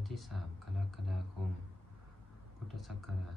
ันที่ 3 กรกฎาคม พุทธศักราช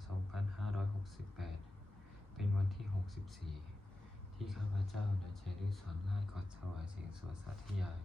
2568 เป็นวันที่ 64 ที่ข้าพเจ้าได้ใช้ด้วยสอนไล่ขอถวายเสียงสวดสาธยาย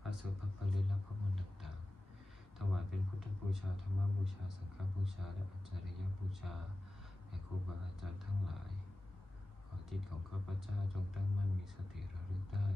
พระสุภปริและพระมนต์ต่างๆ ถวายเป็นพุทธบูชา ธรรมบูชา สังฆบูชา และอาจาริยบูชาแด่ครูบาอาจารย์ทั้งหลาย ขอจิตของข้าพเจ้าจงตั้งมั่นมีสติระลึกได้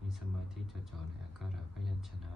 มีสมาธิจดจ่อในอาการะพยัญชนะ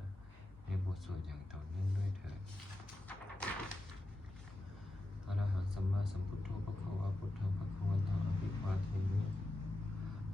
ในบทสวดอย่างต่อเนื่องด้วยเถิดอรหังสัมมาสัมพุทโธพระคะวะพุทธังพระควันตังอภิวาเทมิ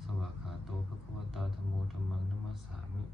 สวากขาโตพระคะวตาธรรมโมธรรมังนัมสสามิ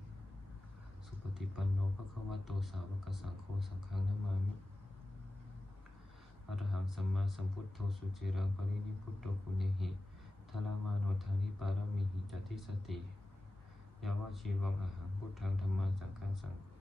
สุปฏิปันโนพระคะวะโตสาวกสังโฆสังฆังนามามิอรหังสัมมาสัมพุทโธสุจิรังปรินิพพุตโตปุญญหิทารามาโนทานิปารามิหิจติสติยาวาชีวังอาหังพุทธังธรรมังสังฆังสังโฆ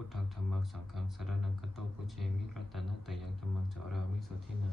พุทธังธรรมังสังฆังสารนังคโตปุเชมิรัตนะตยังธรรมังจารามิสุทินา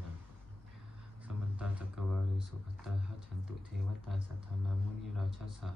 สมันตาจักรวาลิสุอัตตาหัจฉันตุเทวตาสัทธานามุนิราชสสะ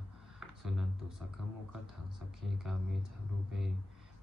สุนันตุสักขมุขถังสักเคกาเมจารูเป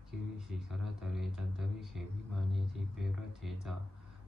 คิริสีคาราตเรจันตริเขวิมานีทีเปรเทจา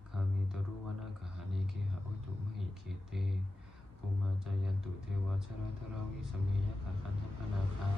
คามีตรุวนาคหานิเคหะอุตุมหิเคเตภูมาจายันตุเทวาชราธราวิสเมยะขันธพนาคา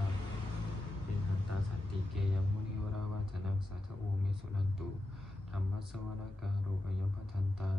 เป็นหันตาสันติเกยังมุนิวราวาจนังสาธโอเมสุนันตุธรรมสวนาการุอายังพัทันตา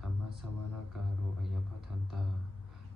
ธรรมสวนาการุอายังพัทันตา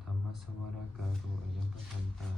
ธรรมสวนาการุอายังพัทันตา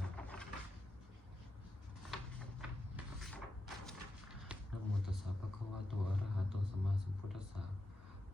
นะโมตัสสะภะคะวะโตอะระหะโตสัมมาสัมพุทธัสสะ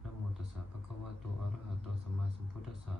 นะโมตัสสะภะคะวะโตอะระหะโตสัมมาสัมพุทธัสสะ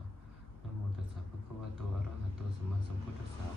นะโมตัสสะภะคะวะโตอะระหะโตสัมมาสัมพุทธัสสะ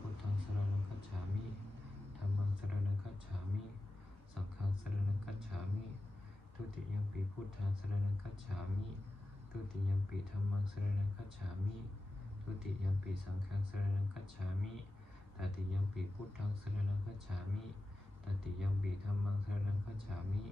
พุทธังสรณังคัจฉามิธัมมังสรณังคัจฉามิ สังฆังสรณังคัจฉามิ ทุติยัมปิพุทธังสรณังคัจฉามิ ทุ ติยัมปิธัมมังสรณังคัจฉามิทุติยัมปิสังฆังสรณังคัจฉามิตติยัมปิพุทธังสรณังคัจฉามิตติยัมปิธัมมังสรณังคัจฉามิ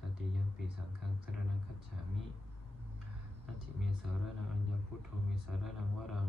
ตติยัมปิสังฆังสรณังคัจฉามินัตถิเมสาระนังอัญญพุทโธเมสาระนังวรัง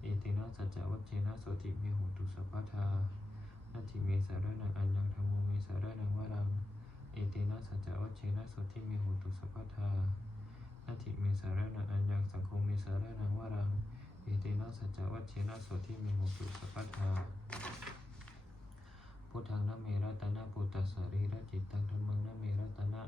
เอเตนะสัจจวัจเจนะโสติเมหุตุสัพพทานัตถิเมสาระนังอัญญธรรมโมเมสาระนังวรัง เอเตนะสัจจวัจเจนะโสติเมหุตุสัพพทา นัตถิเมสาระนังอัญญังสังโฆเมสาระนังวารังเอเตนะสัจจวัจเจนะโสติเมหุตุสัพพทาพุทธังนเมรัตนะปุตตสรีระจิตตังธรรมังนเมรัตนะ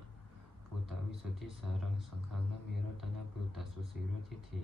ปุตตะวิสุทธิสารังสังฆังนเมรัตนะปุตตะสุสีรทิฏฐิ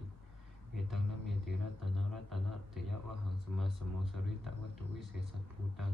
เอตังนเมติรัตนะรัตนะเตยะวะหังสมาสโมสริตะวัตถุวิเศษสัพภูตัง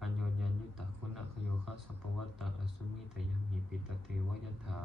อัญโยยัญยุตตะคุณะคโยคะสัพพวัตตังอสุมิตยังหิปิตเทวยัตถา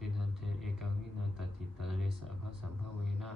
ติทันเทเอกังวินาตติตะเลสะภะสัมภเวนะ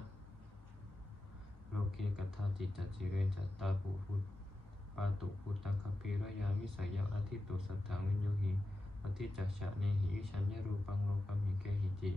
โลเกกัตถาจิตจจิเรนจัตตาปุพุปาตุพุตังคปีระยาวิสัยยังอธิตุสัทธังวินโยหิปฏิจักฉะเนหิวิชัญญรูปังโลกามิเกหิจิ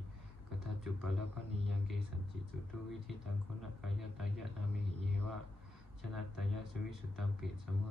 กทาจุปละพนิยังเกสันจิจุตุวิธิตังคุณกายตายะนามิหิเยวะชนะตายะสุวิสุตังปิสมุ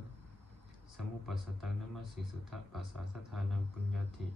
สมุปัสสตังนัมสสิสุทธปัสสะสทานังปุญญาติ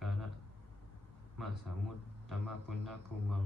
กานะ มะสามุตตมะปุณณภูมัง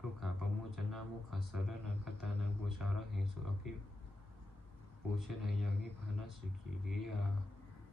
ทุกขาปมุจนะมุขัสรนังคตานังบูชาระเหสุอภิปูชนายังนิพพานัสสิกิริยา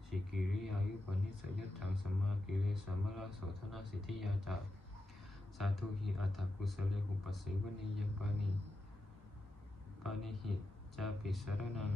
สิกิริยายุปนิสยถังสมากิเลสัมมลาโสธนาสิทธิยาจาสาธุหิอัตถกุสเลหุปัสสิวนิยปานิปานิหิจาปิสรนัง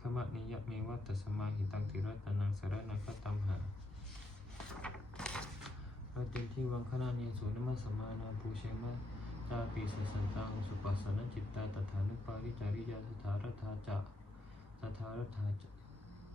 ขมะนิยเมวัตสมาหิตังติรัตนังสรนังคตัมหา เราต็มที่วังคณาเนียสุนมัสมานาภูเชมะจาปิสสันตังสุปัสสนจิตตาตถานุปาริจาริยาสถารธาจะสถารธาจะ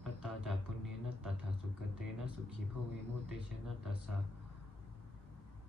ปัตตาจาปุณเนนะตัถาสุกเตนะสุขีพเวมุเตชนะตัสสะ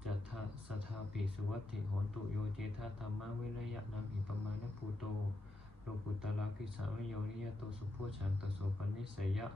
จัตถาสทาปิสุวัติโหนตุโยเจธาธรรมะเวรยะนามิปมาณภูโตโลกุตตลาภิสาวโยนิยโตสุโพชันตโสปนิสยะ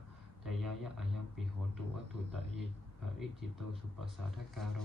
แต่ยายะอายังปิโหนตุวัตถุตะยิ ปริจิตโตสุปัสสาทการโร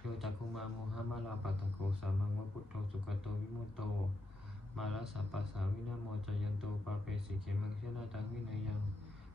โยจักคุมาโมหะมาลาปัตตโกสามังวะพุทโธสุขโตวิมุตโต มาลสัพปะสาวินาโมจยันโตปาเปสิเขมังเชนาตังวินายัง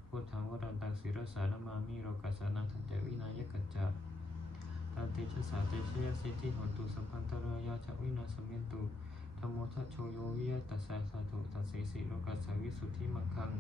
พุทธังวรันตังศิรสารมามิโรกัสสานังทันเจวินายกัจจะตันติชะสาเตชยสิทธิหนตุสัพพันตรายาชวินาสมินตุธรรมโมทัชโชโยวิยะตัสสะสาธุตัสสีสิโลกัสสวิสุทธิมังคัง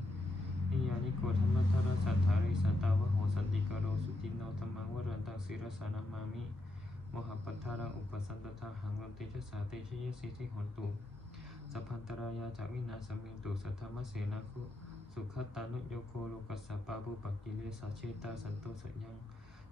นิยานิโกธรรมทรสัทธาริสัตาวะโหสันติกโรสุตินโนธรรมังวรันตังศิรสานามามิโมหปัทธารังอุปสันตทาหังรันติชสาเตชยสิทิหนตุสัพพันตรายาจากวินาสมิงตุสัทธมเสนาคุสุขตานุโยโคโลกัสสะปาบุปกิเลสาเชตาสันโตสยัง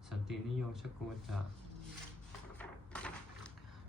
สันตินิโยชโกจะ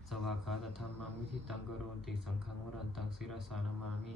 สวากขาตธรรมังวิธิตังกโรนติสังฆังวรันตังศิรสานามามิ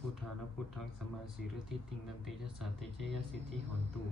พุทธานะพุทธังสมาสีรติติงนันติยสสาเตเจยสิทธิหนตุ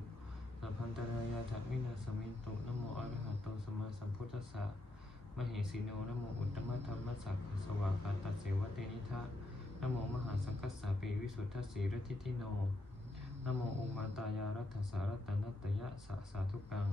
สัพพันตรายาจักวินาสมินตุนโมอระหะโตสมาสัมพุทธัสสะมเหสีโนนโมอุตตมะธรรมสักขะสวากาตัสเสวะเตนิทะนโมมหาสังคัสสะปีวิสุทธสีรติทิโนนโมอุมาตายารัตสารัตนัตยะสะสาธุกัง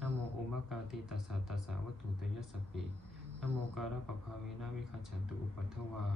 นโมอุมกาติตัสสะตัสสะวัตถุตยสสปินโมการะปภาเวนะวิคัจฉันตุอุปัฏฐวา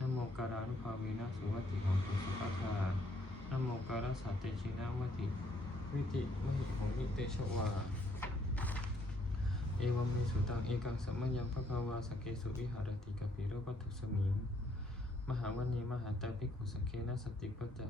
นโมการานุภาเวนะสุวัติหงตุสุปัฏฐานโมการะสัตเตชินะวติ วิติมหิหงนิเตชวา เอวัมเมสุตังเอกังสัมมยังภควาสเกสุวิหารติกปิโรวัตถุสมิงมหาวันีมหาตาภิกขุสเกนะสติปัจจ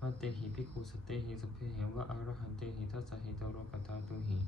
มาเตหิภิกขุสเตหิสเพเหวะอารหันเตหิทัสสะหิตโรกตาตุหิ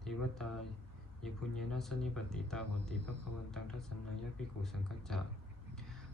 เทวตายิพุญญนะสนิปติตาโหติภควันตังทัสนายะภิกขุสังกัจจะ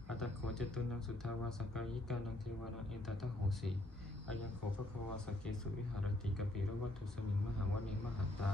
อัตโขจตุนังสุทาวาสกายิกานังเทวานังเอตตะโหสีอายังโขภควาสกเกสุวิหารติกปิรวัตถุสมิงมหาวันนีมหาตา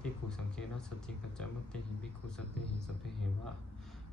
ภิกขุสังเคนะสติกัจจมัตเตหิภิกขุสตเตหิสพเพเหวะ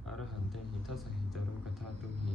อรหันเตหิทัสสหิตโรกธาตุหิ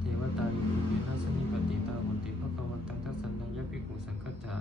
เทวตายิปุเยนะสนิปติตาโหติภควันตังทัสสนายะภิกขุสังกัจจะ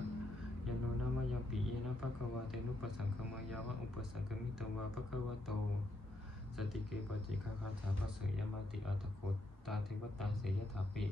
ยโนนามายาปิเยนะภควาเตนุปสังคมายาวะอุปสังคมิตวาภควโต สติเกปจิคาคาถาภสยมาติอัตโคตาเทวตาเสยถาปิ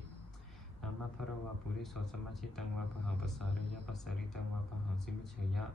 นามาพระวาปุริโสสมาชิตังวาปะหังปัสสาริยปัสสาริตังวาปะหังสิมิเชยะ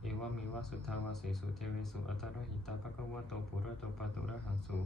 เอวามิวาสุทาวาเสสุเทเวสุอัตระหิตาภะควะโตปุระโตปะตุระหังสุ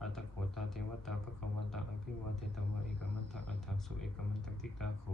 อัตโขตาเทวตาภะควันตังอภิวาเทตวะเอกมันตังอัตถังสุเอกมันตังติกาโข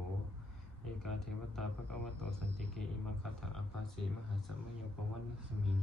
เอกาเทวตาภะควะโตสันติเกอิมังคัตถังอปาสีมหาสัมมโยปวันนสมิง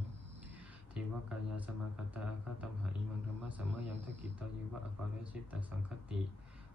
ทวกายาสมาคตาอาคาตัมหาอิมังธรรมะสัมมยังทกิตาเยวะอปาริสิตตสังคติ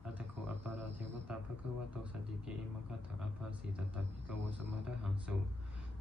อัตโคอปาราเทวตาภะคะวะโตสันติเกอิมังคตถังอภาสีตตาภิกวสมาทหังสุ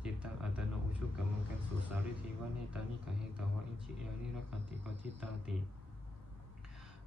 จิตตังอัตโนอุชุกัมมังกังสุสาริทิวะเนตานิกะเหตวะอิจิเอริรักขันติปจิตตาติ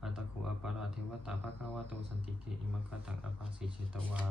อัตโคอปาราเทวตาภะคะวะโตสันติเกอิมังคตถังอภาสีเชตวา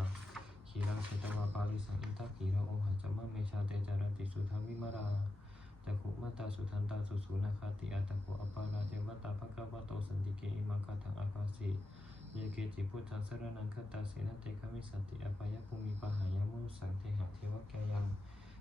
ทธังสรนังคตาเสนเตคามิสันติอปายภูมิปหายมุสังเทหะเทวกายัง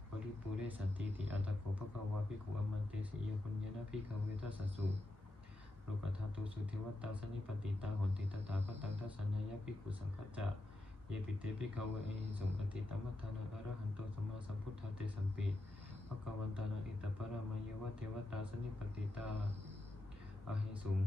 ปริปุเรสันติติอัตโกภะควะภิกขุอมันเตสิยปุญญนะภิกขเวทัสสุโลกธาตุสุเทวตาสนิปติตาหนติตตาคตังทัสนายะภิกขุสังฆจจะเยปิเตภิกขเวเอสงอติตัมมัทานังอรหันโตสมาสัมพุทธาเตสัมปิภะควันตานังอิตตปรามยวะเทวตาสนิปติตาอาหิสุง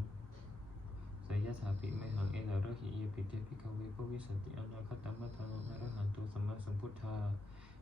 สยถาปิไมหังเอลาระหิเยปิเตภิกขเวภวิสันติอนาคตัมมะทานังอรหันตุสัมมาสัมพุทธา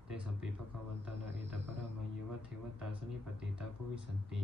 เตสัมปิภะควันตานังอิตตปรามายวะเทวตาสนิปติตาภวิสันติ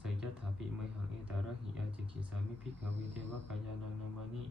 สยะถาปิไมหังเอตาระหิอาจิกิสามิภิกขเวเทวกายานังนามานิ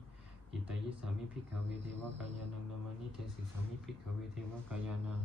อิตยิสามิภิกขเวเทวกายานังนามานิเทสิสามิภิกขเวเทวกายานัง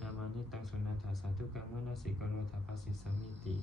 นามานิตังสุนันทาสาธุกังวนาสิกโรธาปัสสิสามิติ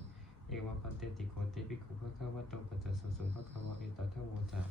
เอวะปันเตติโคเตปิขุภะคะวะโตปัจจสุสุภะคะวะเอตทโวจะ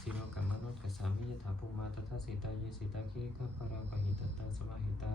สิโรกัมมโนทัสสามิยถาภูมาตถาสิตาเยสิตาคิขัปราปหิตตังสมาหิตา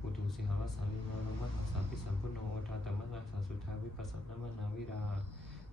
ปุถุสิหาวสาลิมาโรมัสสาปิสัมพุโนโอทาตมัสสาสาสุทาวิปัสสนามนาวิรา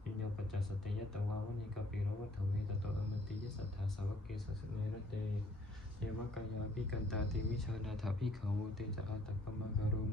วิญโยปัจจสเตยตวาวนิกปิโรวัฏเวตโตอมติยสัทธาสาวกเกสสเนรเตเยวกายาพิกันตาติวิชานาถาพิเขาเตจะอาตัปปมาการุง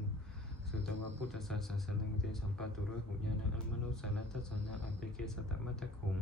สุตวะพุทธศาสสนังเตสัมปะตุรหุญาณังอมนุสานัตสันนาอเปเกสตมัตตะขง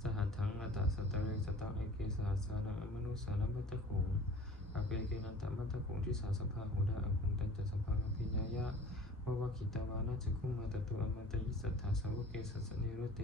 สหัตถังอัตตสตะเรสตังเอเกสหัสานังอมนุสานัมัตตะขงอเปเกนันตมัตตะขงที่สาสภาหุดาอังคงตันจะสภาอภิญญายะวะวะคิตาวานาจะคุมาตตุอมนตยิสัทธาสาวกเกสัสเนรเต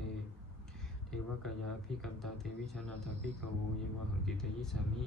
เทวกายาพิกันตาเทวิชนาถาพิกโวเยวหังติตยิสามิ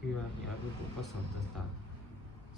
วิราหิอาภิปุปสสัตตะ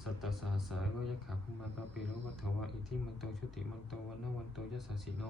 สัตตสาสาวยะขาภูมาปะปิโรวัฏวะอิทิมันโตชุติมันโตวันนวันโตยะสสสิโน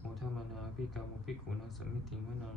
โมทมานาภิกามุภิกขุนังสมิติวนัง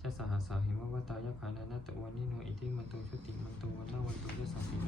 จะสหัสสาหิมวตายะขานานาตะวันนิโนอิทิมันโตชุติมันโตวันนวันโตยะสสสิโน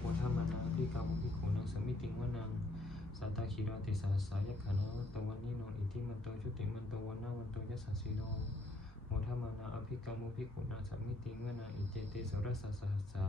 โมทมานาภิกามุภิกขุนังสมิติวนังสัตตาคิรติสหัสสายะขานาตะวันนิโนอิทิมันโตชุติมันโตวันนวันโตยะสสสิโนโมทมานาอภิกรรมุภิกขุนาสัมมิติวนาอิเจเตสรสสสหัสสา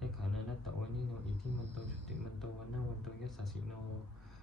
ยะขานานัตตะวันนิโนอิทิมันโตชุติมันโตวันนาวันโตยะสสสิโน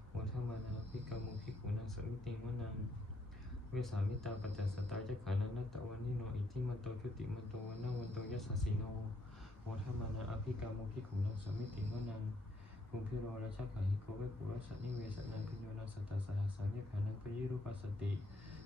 โมทมานาอภิกรรมุภิกุนาสัมมิติวนาเวสามิตาปัจจสตายะขานานัตตะวันนิโนอิทิมันโตชุติมันโตวันนาวันโตยะสสสิโนโมทมานาอภิกรรมุภิกุนาสัมมิติวนาภูมิพิโรราชาขาหิโกเวปุรสนิเวสนังพิโยนาสตตสหัสสายขานังปยิรูปัสสติ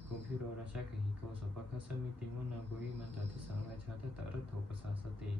กุมพิโรราชาหิโกสปะคัสสมิติมุนาบุริมันตติสังราชาตตะรัตโถปสาสติ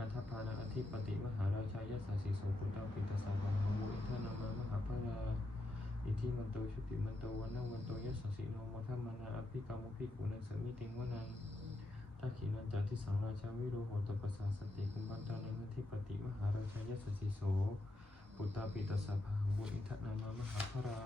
การทัพพานาอธิปติมหาราชายสัสสิโสปุตตปิตสาภาหูอินทนามามหาพราอิทิมันโตชุติมันโตวันนาวันโตยสัสสิโนมทัมมานาอภิกามุภิกุนันสมิติงวนังทักขินันจติสังราชาวิโรโหตปสาสติกุมบันตานังอธิปติมหาราชายสัสสิโสปุตตาปิตสาภาหูอินทนามามหาพรา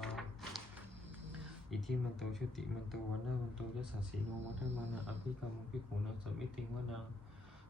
อิทิมันโตชุติมันโตวันนาวันโตยสสสีโนวัฒมานาอภิกรรมภิกขุนังสมิติงวนัง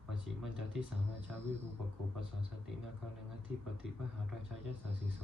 วชิมันจติสังราชาวิรูปโกปัสสาสตินาคานังอธิปติมหาราชายสัสิโส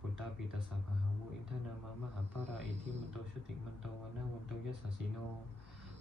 ปุตตาปิตสาภาหูอินทนามามหาปาราอิทิมันโตชุติมันโตวนาวันโตยสสสีโน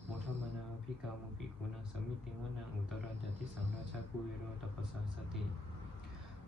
โมทมนาอภิกรรมภิกขุนังสมิติวนังอุตรันจติสังราชาภูเวโรตปสสสติ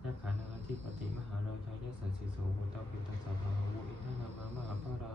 ยักขานังอธิปติมหาราชายสัสิโสโหตตาปิตสัพพะหูอินทนามามหาปารา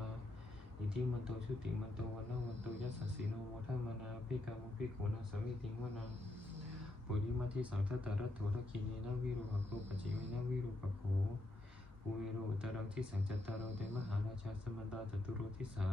อิทิมันโตชุติมันโตวันนาวันโตยัสสสิโนโมทัมานาภิกามุภิกขุนาสมิติงวนังปุริมาทิสังทัตตรัตโถทักขินีนาวิรุหโกปจิวินาวิรุปโขภูเวโรอุตรังที่สังจัตตารเตมหาราชาสมันตาจตุโรทิสา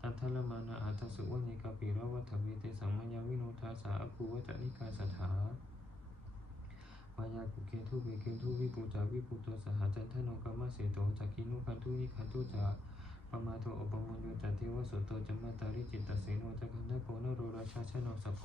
ตันทลมานาอาทสุวเนกาปิรวัฏเวเตสังมัญญวิโนทาสาอภูวัตนิกาสถามายากุเกทุเวเกทุวิปูจาวิปูโตสหจันทโนกรรมเสโตจักินุคันทุนิคันทุจา ปมาโทอปมัญโยจัตเทวสุโตจมาตาริจิตตเสโนจักขันทโกนโรราชาชนสโพ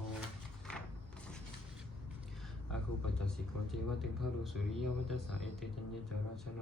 อาคูปัจจสิโกเจวะติงพะโรสุริยวัจสาเอเตจัญญจราชโน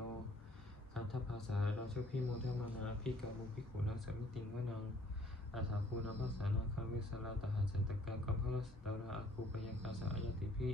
คันทภาษาราชพิโมทมานาภิกามุภิขุนังสมิติงวนังอาถาภูนภาษานาคาวิสลาตหาจัตกังกัมพลสตราอาคูปยังคาสายติพิ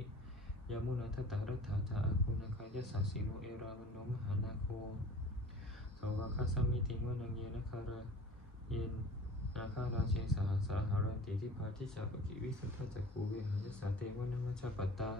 ยามุนาทตารัตถาจาอาคุณนาคายสัสสิโนเอราวันโนมหานาโค สวากาสมิติงวนังเยนะคาราเยนนาคาราเชสาสาหารันติทิพาทิจาปกิวิสุทธจักขูเวหายสาเตวนังมัชปัตตา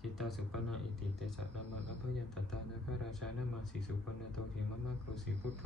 จิตตาสุปนาอิติเตสะนามันอภยันตตานาคาราชานามาสีสุปนาโตเขมะมะโคสีพุทโธ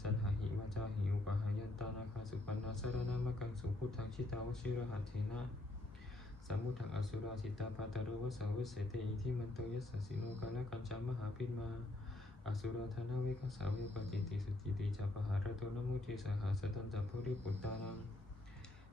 สันหาหิวาจาหิอุปหายันตานาคาสุปนาสารนามะกังสุพุทธังชิตาวชิรหัตเถนะสามุทังอสุราสิตาปาตารุวสาวเสเตอิทิมันโตยัสสสิโนกาลกัญจามหาพิมา อสุรธนาเวกสาเวปจิติสุจิติจัปหารโตนมุทิสหาสตันจัพุริปุตตานัง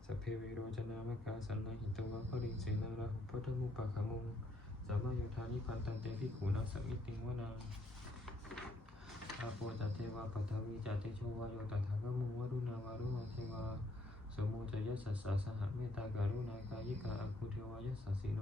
สพเพวิโรจนามกาสันนหิตวะปริงเสนาราหุพัทมุปะขมุงสัมมาโยธานิพันตันเตภิกขุนัสมิติงวนังอาโปจัตเทวาปัทวีจัตเตโชวาโยตัถากมุงวรุณาวารุมาเทวาสมุจยสัสสะสหเมตตาการุณากายิกาอคุเทวายสัสสิโน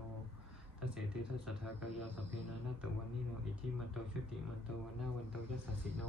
ทัสเสติทัสสะทากายาสพเพนานาตวันนิโนอิทิมันโตชุติมันโตวันนาวันโตยัสสสิโน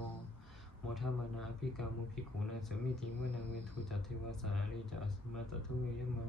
โมทามานาภิกามุภิกขุนาสมิติงวนังเวทุจัตเทวาสาริจะอสมาตทุเวยมา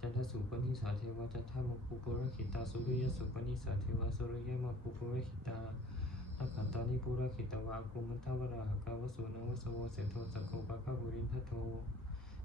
จันทสุปนิสาเทวาจันทมุปุปุระขิตาสุริยสุปนิสาเทวาสุริยมาปุปุระขิตาอาขันตานิปุระขิตาวาคุมันทวราหกาวสุนังวสโวเสโทสักโคปะกะบุรินทโท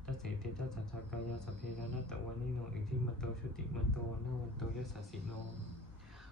ทัสเสติทัสสะทากายาสพเพนานาตะวันนิโนอิทิมันโตชุติมันโตนาวันโตยัสสิโน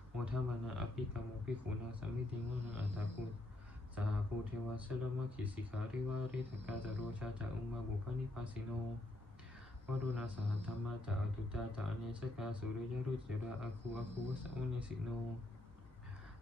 โมทามานาอภิกรรมภิกขุนาสัมมิติงวนาอัตตาคุสหภูเทวาสลมะขิสิขาริวาริทกาจโรชาจาอุมาบุพนิพาสิโนวรุณาสหัตถมาจาอตุตาจาอเนสกาสุริยรุจิระอาคูอาคูวสอุนิสิโน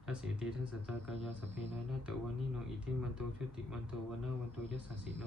ทัสสิติทัสสตากายาสพเพนานาตะวันนิโนอิทิมันโตชุติมันโตวันนาวันโตยัสสิโน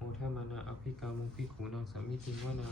โมทามานาอภิกามุภิกขุนังสามิติวนา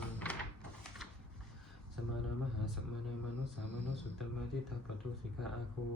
สมานามหาสมานามนุสามนุสุตตมะทิทาปทุสิกาอาคู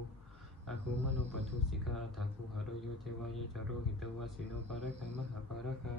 อาคูมโนปทุสิกาอาถาคูหารโยเทวายจาโรหิตวาสิโนปาระคังมหาปาระคา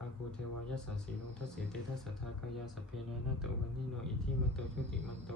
อาคูเทวายสัสสีโนทัสเสติทัสสะทากายาสพเพนานาตวันนิโนอิทิมันโตชุติมันโต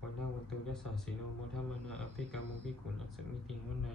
วันนาวันโตยสสาสีโนโมทัมานาอภิกรรมภิกขุนังสมิติงวนา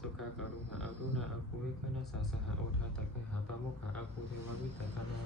สุขากรุณาอารุณาอาคูวิคณาสาสหาโอทาตะกหาปาโมขาอาคูเทววิตกานา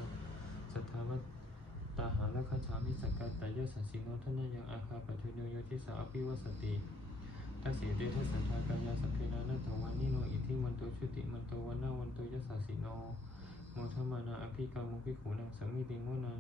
สัทธามตาหาละคาชามิสกกัตตายสสสีโนทนายังอาคาปัทุโนโยทิสาอภิวสติทัสเสเตทัสสัทธากายาสัพเพนานาตวันนิโนอิทิมันโตชุติมันโตวันนาวันโตยสสาสิโนโมทมมานาอภิกรรมภิขุนังสัมมิติงวนัง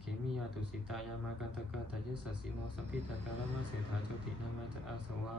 เขมิยาตุสิตายามากันตกาตายสสสิโนสัพพิตากาลมาเสถาโชตินามาจะอาสวา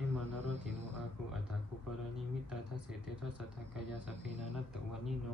นิมานารติโนอาคูอัตถาคุปรานิมิตาทัสเสเตทัสสัทธกายาสัพเพนานาตวันนิโน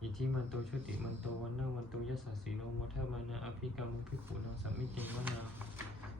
อิทิมันโตชุติมันโตวันนาวันโตยสสาสิโนโมทมานาอภิกรรมภิกขุนังสมิติงวนัง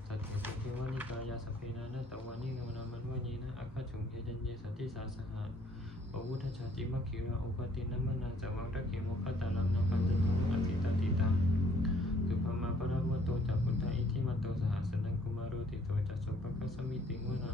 สัตถิสเทวานิกายาสพเพนานาตวานิโนนามันวะเยนะอัคคฉุงเยจันเยสัตติสาสหะปวุฒชาติมัคคิราอุปตินัมนาจวังรักขิโมคตาลังนาปันตโนอติตาติตัง สมิติงวนา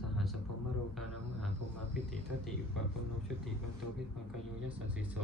สหัสพมโรกานังมหาภูมาพิติทติอุปปุโนชุติมันโตพิปังกโยยัสสิโส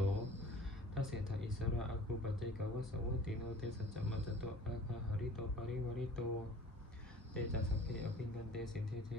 ทัสเสถอิสระอาคูปัจเจกวสวติโนเตสัจจมัจโตอาคาหาริโตปาริวาริโต เตจัสสพเพอภิงกันเตสินเทเท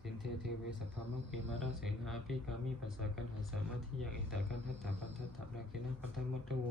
สินเทเทเวสัพพมังคีมาราเสนาอภิกามิปัสสะกันหาสามาธิยังอิตากันทัตตาปันทัตตาราคินะปันธมัตโตโว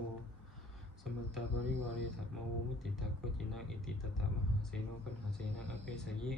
สมันตาปริวารีถัมโมมุติตาโคจินังอิติตตามหาเสโนกันหาเสนังอเปสยิ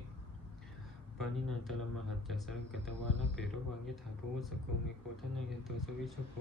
ปานินันตละมหัจจสรังกตวานะเปรวังยถาภูสกเมโกทนายันโตสวิชโก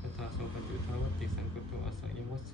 ตถาโสปจุทาวติสังกุโตอาศัยวัสเส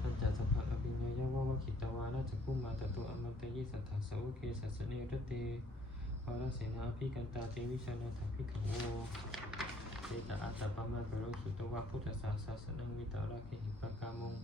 ปัญจสัพพะอภิญญายาวาวคิตวานาจักขุมาตโตอมันตยิสัทธาสาวกเกสัสเนรเตวารเสนาภิกันตาเตวิชานาถาภิกขโว ตตะอัตตปะมาเปโรสุตวะพุทธศาสสนังวิตาราคิหิปะกามง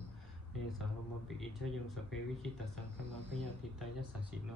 เนสังวมปิอิชยงสเปวิชิตสังฆมังพยาติตายสสสิโน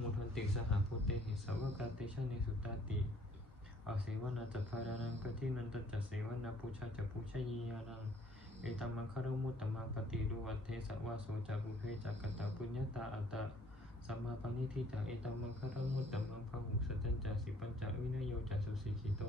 มุทันติสหพุเตหิสาวกาเตชะเนสุตาติอาเสวนาจัพารานังกตินันตจัสเสวนาปูชาจัปูชยียานังเอตัมมังคารมุตตมังปฏิรูวัตเทสวาโสจักุเพจักกตาปุญญาตาอัตตะสัมมาปณิทิจาเอตัมมังคารมุตตมังพหุสัจจัญจสิปัญจวินโยจัสุสิกิโต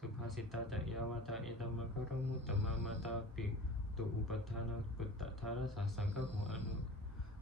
สุภาษิตาจะยาวาตาเอตมมังคารมุตตมังมาตาปิตุอุปทานังปุตตะทารสาสังฆโหอนุ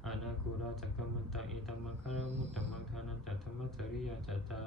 อานาคูราจักกมันตาเอตมมังคารมุตตมังทานันจัตธรรมจริยาจัตตา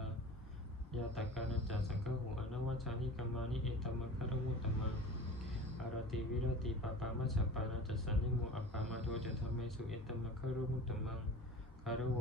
ยาตกานัจจาสังฆโหอนวัชานิกรรมานิเอตมมังคารมุตตมังอารติวิรติปปามัชฌปานาจัสสันนิโมอัปปามาโทจะทำให้สุเอตมมังคารมุตตมังคารโว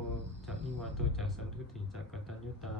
จักนิวาโตจักสันทุติจักกตัญญุตา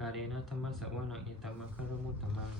กาเรนะธรรมสวะนังเอตัมมังคารมุตตมัง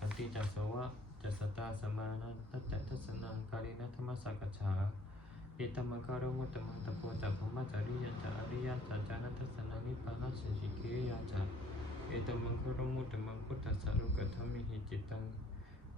อันติจัสวะจัสตาสมานันตัจจทัสสนังกาเรนะธรรมสักจฉาเอตัมมังคารมุตตมังตะโพจัพมะจาริยันจะอริยันจะจานัตสนานิพพานัสสิกิริยาจะเอตมังคารมุตตมังพุทธัสสะรุกธรรมิหิจิตัง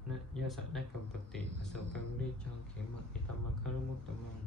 นะยะสะนะกัมปติอโศกังริจังเขมะเอตัมมังคารมุตตมัง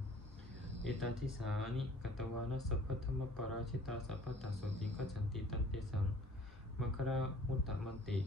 เอตาทิสานิกัตวานัสสะพัทธมปาราชิตาสัพพตตาโสติขจันติตันเตสังมังคารมุตตะมันติ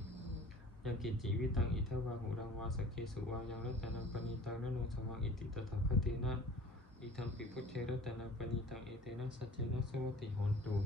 ยังกิจจิวิตังอิทวาหุรังวาสเคสุวายังรัตนังปณิตังนโนสวังอิติตถาคตินะอิทัมปิพุทเทระตนาปณีตังเอเตนะสัจเจนะสวัติหนตุ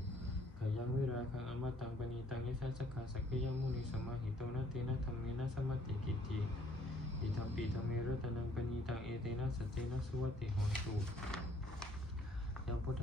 ขยังวิราคังอมตังปณีตังยิสัสสขาสักขิยมุนิสมาหิโตนะเตนะธรรมเมนะสมัติกิตติอิทัมปิธรรมเมระตนังปณีตังเอเตนะสัจเจนะสวัติหนตุ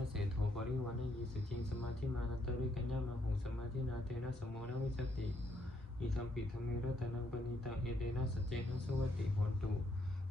เสโทปริวานะยีสุจิงสมาธิมานันตริกัญญามาหุสมาธินาเตนะสมโมนวิจติอิทัมปิธรรมเมระตนังปณีตังเอเตนะสัจเจนะสวัติโหนตุ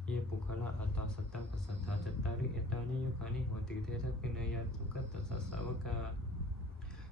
เยปุคละอัตตาสัตตังปัสสัทธาจัตตาริเอตานิยุคานิโหติเททัพพินายาตุกัตตสัสสาวกา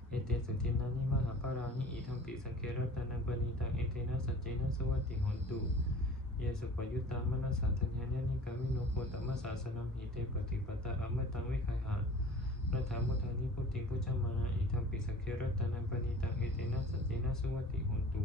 เอเตสุทินานิมหาปารานิอิทัมปิสังเครัตนังปณิตังเอเตนะสัจเจนะสวัติโหนตุเยสุปยุตตามนัสสาธัญญานิกามิโนโคตมะสาสนัมหิเตปฏิปตะอมตังวิคัยหา รัฐามุทานิพุติพุจามานาอิทัมปิสังเครัตนังปณิตังเอเตนะสัจเจนะสวัติโหนตุ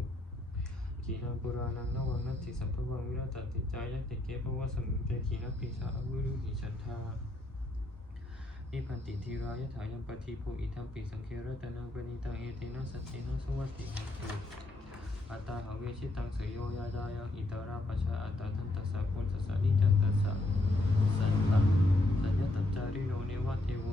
ขีนังปุรานังนวังนัตติสัมภวังวิราตติจายะติเกภวะสมิงเตขีนัปิสาอวิรุหิฉันทานิพันติทีรายะถายัมปทีโพอิทัมปิสังเครตนังปณิตังเอเตนะสัจเจนะสวัสติหันตุอัตตาหาเวชิตังสยโยยาจายังอิตาราป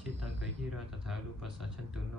ชิตังอปปชิตังกะยิราตถารูปัสสะชันตุโน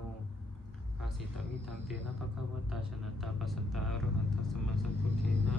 ปวิทังเตนะภะคะวตาชนะตาปัสสตตาอรหันตสัมมาสัมพุทเทนะ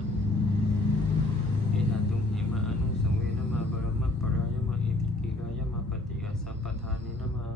เอหะตุมหิมาอนุสังเวนะมาบรมปรายมาอิติกิรายมาปฏิอาสัมปทานินะมา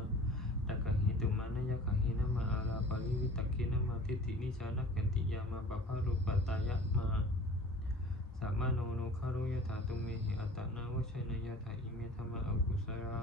ตะกะหิตุมานยะกะหินะมาอาลาปาลิวิตะกินะมาทิฏฐินิชานะกันติยามาปะภะรูปตายะมาสัมมาโนโนคารุยถาตุเมหิอัตตนาวชัยนยถาอิเมธรรมะอกุสรา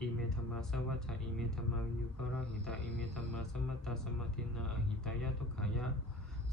อิเมธรรมาสวัชชะอิเมธรรมาวิยุปราหิตาอิเมธรรมาสมัตตาสมัตินาอหิตายะทุกขายะ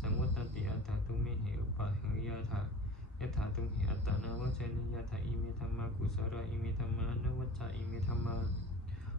สังวัตติอัตถาตุเมหิอุปะเหยยถายถาตุเมหิอัตตนาวชัยนยถาอิเมธรรมากุสราอิเมธรรมานวัชชะอิเมธรรมา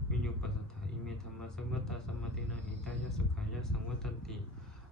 วิยุปัสสถาอิเมธรรมาสมัตตาสมัตินาหิตายะสุขายะสังวัตติ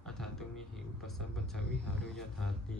อัตถาตุเมหิอุปสัมปชชวิหารยถาติ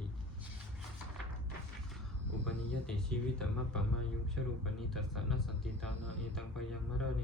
อุปนิยติชีวิตมัปปะมายุชรูปนิตัสสะนัสติตานาเอตังปยังมระเน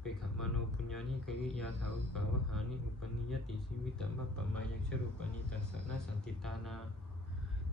เปขมโนปุญญานิกยิยาถาอุปาวหานิอุปนิยติชีวิตมัปปะมายังชรูปนิตัสสะนัสติตานา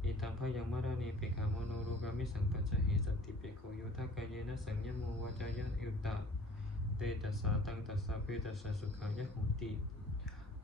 เอตังพยังมระเนเปขมโนโรกามิสังปัจจเหสติเปโคโยทากายเยนะสัญญโมวาจายะยุตตะเตตัสสะตังตัสสะเปตัสสะสุขายะหุติ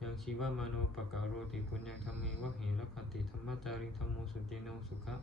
ยังชีวามโนปะกาโรติปุญญาธรรมีวะเหรคติธรรมจาริธรรมโมสุติโนสุขะ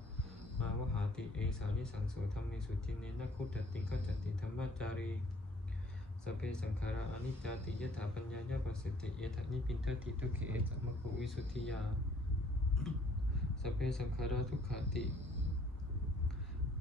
มาวหาติเอสานิสังโสธรรมิสุจินเนนะคุตติขจติธรรมจารีสเพสังขาราอนิจจติยถาปัญญายาปสิทธิเอทะนิปินทติทุกขเอสัมมโควิสุทธิยาสเพสังขาราทุกขาติ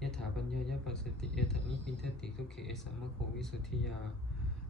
ยถาปัญญายาปสิทธิเอทะนิปินทติทุกขเอสัมมโควิสุทธิยา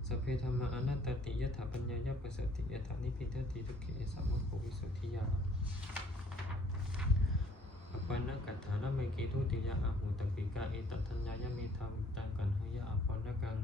สเพธรรมอนัตติยถาปัญญายาปสิทธิเอทะนิปินทติทุกขเอสัมมโควิสุทธิยา ปันนกัถานเมกิทุติยะอาหูตปิกาเอตัทัญญายะเมธรรมตังกันหยะอปนนกัง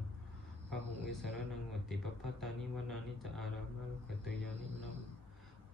พหุเอสารนังวติปปัตตานิวนานิจะอารามาลุกตยานิน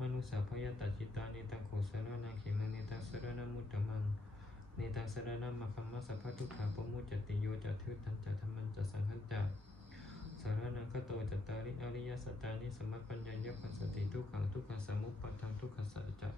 มนุสาพยตจิตานิตังโขสารนังขิมังเนตังสารนามุตตมังเนตังสารนามัคคัมมะสัพพะทุกขาปมุจติโยจะทุตันจะธรรมันจะสังขันจะสารนังคโตจัตตาริอริยสัตตานิสมัปัญญายปัสสติทุกขังทุกขสมุปปัฏฐังทุกขสัจจะ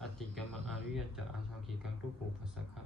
อติกรรมอาริยจะอาสังขีกังทุกขูปัสสะคะ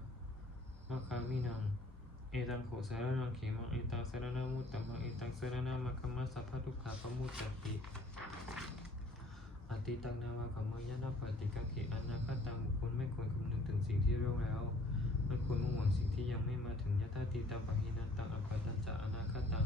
มะคามินังเอตังโขสารนังเขมังเอตังสารนามุตตมังเอตังสารนามัคคมัสสัพพะทุกขาปมุจจติอติตังนาวาขมยานะปฏิกังเขอนาคตังบุคคลไม่ควรคำนึงถึงสิ่งที่เร็วแล้วไม่ควรมุ่งหวังสิ่งที่ยังไม่มาถึงยถาติตังปะหินันตังอัปปตัญจะอนาคตัง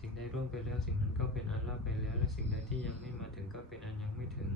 สิ่งใดร่วงไปแล้วสิ่งนั้นก็เป็นอันลาไปแล้ว และสิ่งใดที่ยังไม่มาถึงก็เป็นอันยังไม่ถึง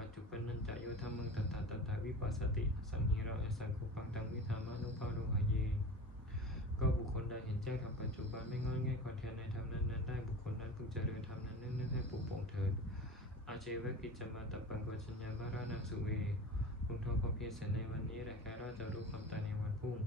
ปัจจุบันนันจะโยธรรมังตถาตถาวิปัสสติสัมหิราอสังคุปังตังวิธามานุภาโรหะเย ก็บุคคลใดเห็นแจ้งธรรมปัจจุบันไม่งอนง่ความเทียนในธรรมนั้นนั้นได้บุคคลนั้นพึงเจริญธรรมนั้นนึ่งนึกให้ปลุกปลงเถิดอาเจวกิจจมาตปังกชัญญามารานังสุเวคุงทองความเพียรเสร็จในวันนี้และแค่เราจะรู้ความตายในวันพรุ่ง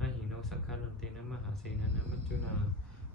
อาหิโนสังฆานันเตนะมหาเสนานะมัจจุนา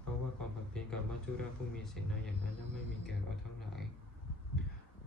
เพราะว่าความผัดเปลี่ยนกับมัจจุราผู้มีเสนาอย่างนั้นย่อมไม่มีแก่เราทั้งหลาย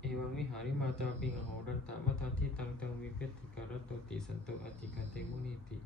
เอวังวิหาริมาจาปิงอโหรันตะมัทาทิตังตังวิเพติการตโตติสันโตอติกาเตมุนิติ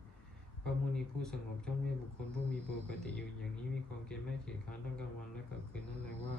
พระมุนีผู้สงบจ้องเรียกบุคคลผู้มีปกติอยู่อย่างนี้มีความเกียรไม่เขียนค้านทั้งกลางวันและกลางคืนนั่นแหละว่า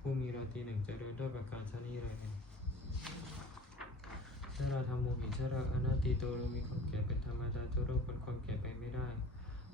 ผู้มีราตรีหนึ่งจะเจริญด้วยประการชนีไรชราธรรมโมหิชราอนาติโตเรามีความแก่เป็นธรรมดาจะโรคนความแก่ไปไม่ได้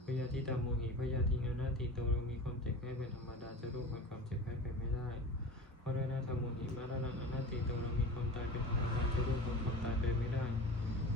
พยาธิตาโมหิพยาธิอนาติโตเรามีความเจ็บไข้เป็นธรรมดาจะโรคคนความเจ็บไข้ไปไม่ได้ มโมหิมารานังอนาติโตเรามีความตายเป็นธรรมดาจะรู้ความความตายไปไม่ได้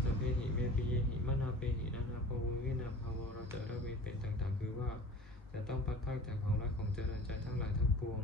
สัพเพหิเมปิเยหิมนาเปหินานาภววินาภาวเราจะระเวเป็นต่างๆ คือว่า จะต้องพัดพากจากของรักของเจริญใจทั้งหลายทั้งปวง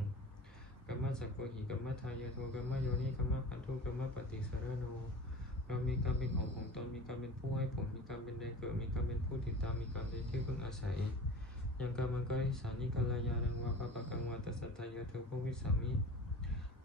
กัมมะสักโกหิกัมมะทายาโทกัมมะโยนิกัมมะพันธุกัมมะปฏิสารโนเรามีกรรมเป็นของของตนมีกรรมเป็นผู้ให้ผลมีกรรมเป็นแดนเกิดมีกรรมเป็นผู้ติดตามมีกรรมเป็นที่พึ่งอาศัยยังกรรมังกริสานิกาลายานังวาปะปะกังวาตัสสะทายาเทววิสามิ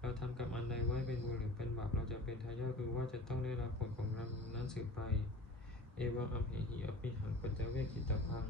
เราทำกรรมอันใดไว้เป็นบุญหรือเป็นบาปเราจะเป็นทายาทคือว่าจะต้องได้รับผลของกรรมนั้นสืบไป เอวังอัมเหหิอภิหังปัจเจเวคิตพัง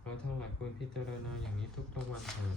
เราทั้งหลายควรพิจารณาอย่างนี้ทุกๆวันเถิด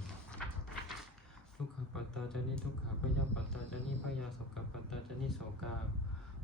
ทุกขปัตตาจานิทุกขาพยาปัตตาจานิพยาสกปัตตาจานิโสกา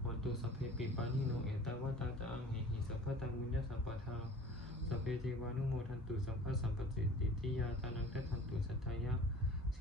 หนตุสัพเพปิปานิโนเอตาวตาตะอังเหหิสัพพตังวุญญสัมปทาสัพเพเทวานุโมทันตุสัมภสัมปสิทธิทิยาตานังทัทันตุสัทธายะ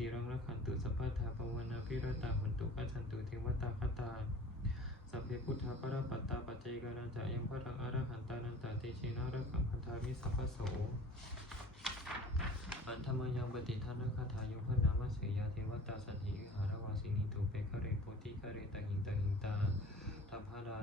สีรังรักขันตุสัพพะทาปวนาพิรตาหันตุกัจฉันตุเทวตาคตาสัพเพพุทธาปรปัตตาปัจเจกานจะยังพระรังอรหันตานันตเตชินารักขันพันธามิสัพพโสอันธรรมยังปฏิทันคาถายุพนามเสยาเทวตาสันติหารวาสินีตุเปกเรโพติกเรตหิงตหิงตาธรรมาดา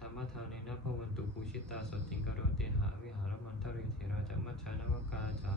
ธรรมทานในนภวันตุภูชิตาสติงกโรเตหาวิหารมันทเรเทราจะมัชชานวกาจะ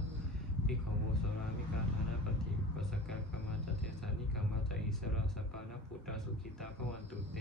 ที่ของโมสรามิกาธานาปฏิ สกากรมาจเทสานิกรรมาจอิสระสปานพุทธสุขิตาพวันตุเต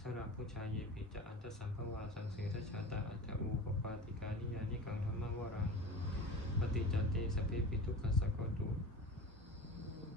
ชราผู้ชายเยปิจะอัตสัมภวาสังเสทชาตาอัตอุปปาติกานิยานิกังธรรมวรังปฏิจเตสเพปิทุกขสกตุ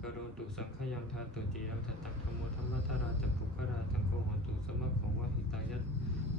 กระโรตุสังขยังธาตุจียังทัตังธโมธรรมตราจัปุคราจังโกหันตุสมะของวหิตายัต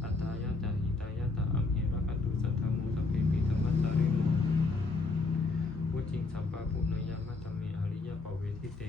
อัตายัตหิตายัตอัมเหรักตุสัทธรรมสเพปิธรรมตาริโมวจิงสัมปาปุเนยามะ วทิเต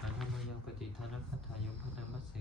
อาธรรมยังปฏิทานัคถายมพัฒมัสเส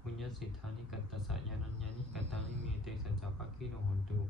ปุญญสิทธานิกัตตสะยานัญญานิกัตตังนิเมเตสัจจปักขิโนหนตุ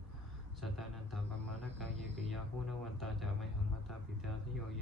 สตานันตปมานกายเยปิยาหูนวันตาจาไมหังมาตาปิตาทโยเย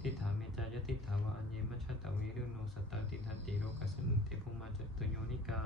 ทิฏฐาเมจายทิฐาวะอัญเยมัชตะเวรุโนสตตาติทันติโรกัสสนุเทภุมาจตุโยนิกา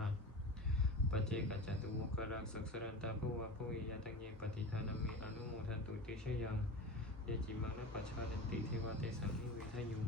ปัจเจกัจจตุโมกรังสักสรันตาภวะภเวยตังเยปฏิทานามิอนุโมทันตุติชยัง เยจิมังนปัจฉานันติเทวเตสังนิเวทยุง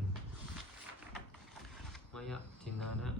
มยะทินานะ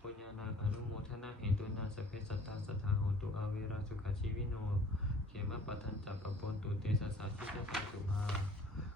ปุญญานาอนุโมทนาเหตุนาสพเพสัตตาสทธาหตุอาเวราสุขชีวิโน เขมปะทันจักปปนตุเตสสาชิตสัสุภา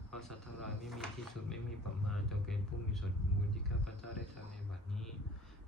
เพราะสัตว์ทั้งหลายไม่มีที่สุดไม่มีประมาณจงเป็นผู้มีส่วนบุญที่ข้าพเจ้าได้ทำในบัดนี้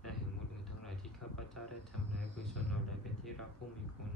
และแห่งบุญอื่นทั้งหลายที่ข้าพเจ้าได้ทำแล้วคือส่วนเราได้เป็นที่รักผู้มีคุณ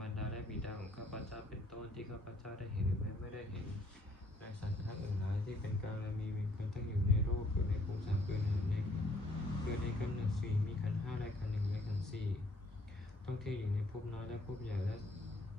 มารดาและบิดาของข้าพเจ้าเป็นต้นที่ข้าพเจ้าได้เห็นหรือแม้ไม่ได้เห็นและสัตว์ทั้งอื่นหลายที่เป็นกาลมีวรเกินตั้งอยู่ในโลกเกิดในภูมิสามเกิดในในเกิดในกำเนิดสี่มีขันห้าและขันหนึ่งและขันสี่ต้องเที่ยวอยู่ในภพน้อยและภพใหญ่และ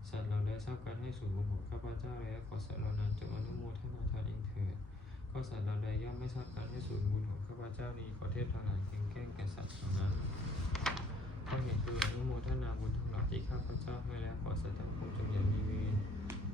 สัตว์เราได้ทราบการให้ส่วนบุญของข้าพเจ้าแล้วขอสัตว์เหล่านั้นจงอนุโมทนาทานเองเถิดก็สัตว์เราใดย่อมไม่ทราบการให้ส่วนบุญของข้าพเจ้านี้ขอเทพทั้งหลายเก่งแก้งแก่สัตว์เหล่านั้นเพราะเหตุคืออนุโมทนาบุญทั้ง ที่ข้าพเจ้าให้แล้วขอสัตว์ทั้งปวงจงอย่ามีเวร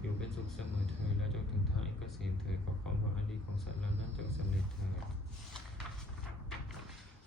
อยู่เป็นสุขเสมอเถิดและจงถึงทางเอกเกษมเถิดขอความหวังอันดีของสัตว์เหล่านั้นจงสำเร็จเถิด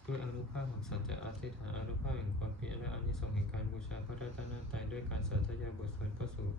ด้วยอนุภาพของสัจจะอธิษฐานอนุภาพแห่งความเพียรและอานิสงส์แห่งการบูชาพระรัตนตรัยด้วยการสาธยายบทสวดพระสูตร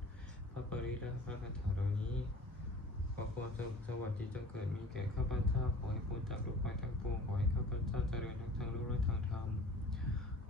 พระปริและพระคาถาเหล่านี้ขอความสุขสวัสดีจงเกิดมีแก่ข้าพเจ้าขอให้พ้นจากโรคภัยทั้งปวงขอให้ข้าพเจ้าเจริญทั้งทางโลกและทางธรรม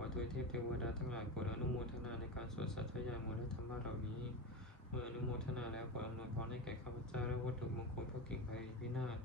อทวยเทพเทวดาทั้งหลายโปรดอนุโมทนาในการสวดสัทธยามนและธรรมะเหล่านี้ เมื่ออนุโมทนาแล้วขออำนวยพรให้แก่ข้าพเจ้าและวัตถุมงคลพระกิ่งไพรพินาศ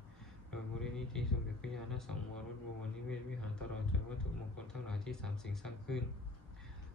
โดยมูลนิธิสมเด็จพระญาณสังวรวัดบวรนิเวศวิหารตลอดจนวัตถุมงคลทั้งหลายที่สามสิ่งสร้างขึ้น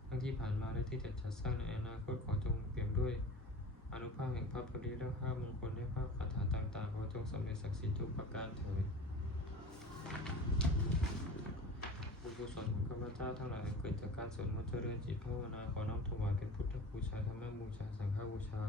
ทั้งที่ผ่านมาและที่จะจัดสร้างในอนาคตขอจงเปี่ยมด้วย อนุภาพแห่งพระปริและภาพมงคลและภาพคาถาต่างๆขอจงสำเร็จศักดิ์สิทธิ์ทุกประการเถิดบุญกุศลของข้าพเจ้าทั้งหลายเกิดจากการสวดมนต์เจริญจิตภาวนาขอน้อมถวายเป็นพุทธบูชาธรรมบูชาสังฆบูชา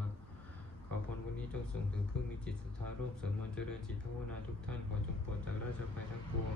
ขอพรวันนี้จงส่งถึงผู้มีจิตศรัทธาร่วมสวดมนต์เจริญจิตภาวนาทุกท่านขอจงปรดจากราชภัยทั้งปวง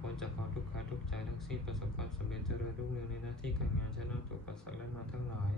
พ้นจากความทุกข์กายทุกใจทั้งสิ้นประสบความสำเร็จเจริญรุ่งเรืองในหน้าที่การงานชนะตัวปัสสักและมาทั้งหลาย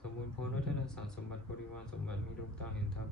สมบูรณ์พรวัฒนศาสตร์สมบัติบริวารสมบัติมีดวงตาเห็นธรรม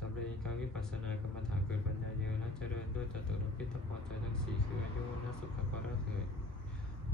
สำเร็จการวิปัสสนากรรมฐานเกิดปัญญาเยอะและเจริญด้วยจตุรพิทพรใจทั้งสี่คืออายุวัฒนสุขภาระเถิด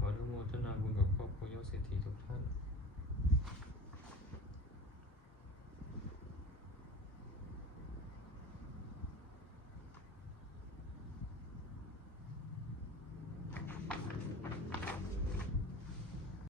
ออนุโมทนาบุญกับครอบครัวโยเศรษฐีทุกท่าน